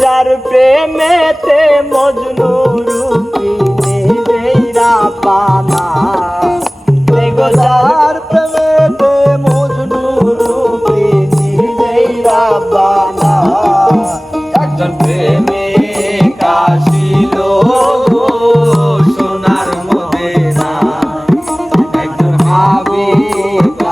যার প্রেমেতে মজনু রূপী।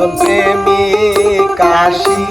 একজন প্রেমী কাশিল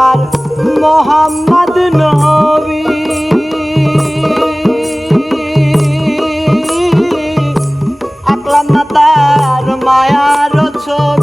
আমার মোহাম্মদ নবী। আকলাম না তার মায়ার ছবি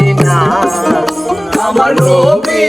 খুশি না আমার নবী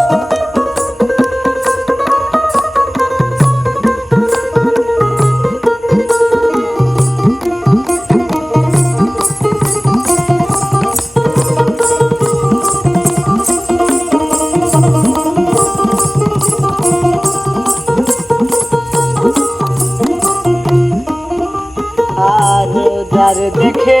যার দেখে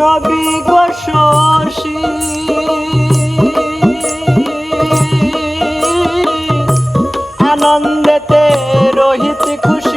নবী গো শশী। আনন্দেতে রোহিত খুশি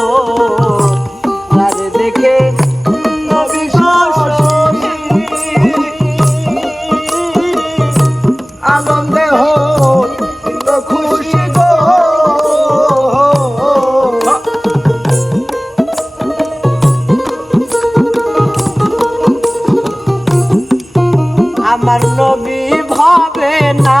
নবী ভাবে না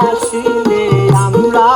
আসিলে আমরা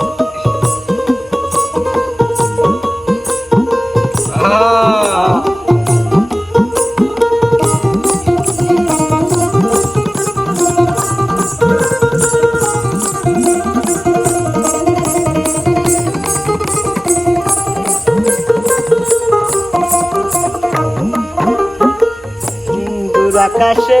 আকাশে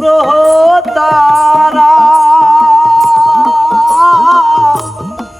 গ্রহ তারা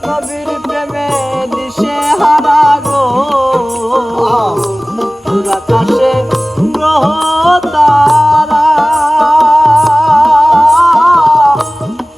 নবীর প্রেমে দিশে হারা গো। আকাশে গ্রহ তারা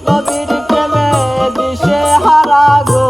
নবীর প্রেমে দিশে হারা গো।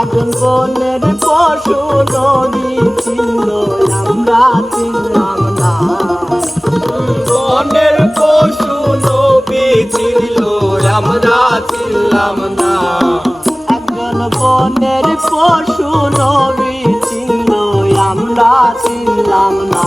একজন বনের পশু নদী ছিল, আমরা চিনলাম আমরা ছিলাম না। একজন বনের পশু নবী ছিল আমরা চিনলাম না।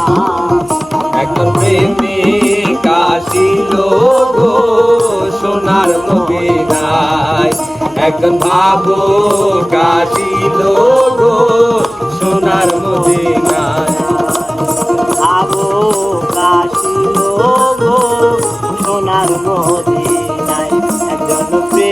একজন প্রেমিক আসিল গো সোনার মদিনায়। একজন ভাবুক আসিল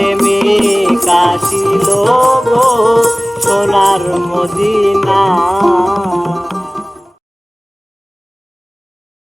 প্রেমিক কাশি গো সোনার মদিনায়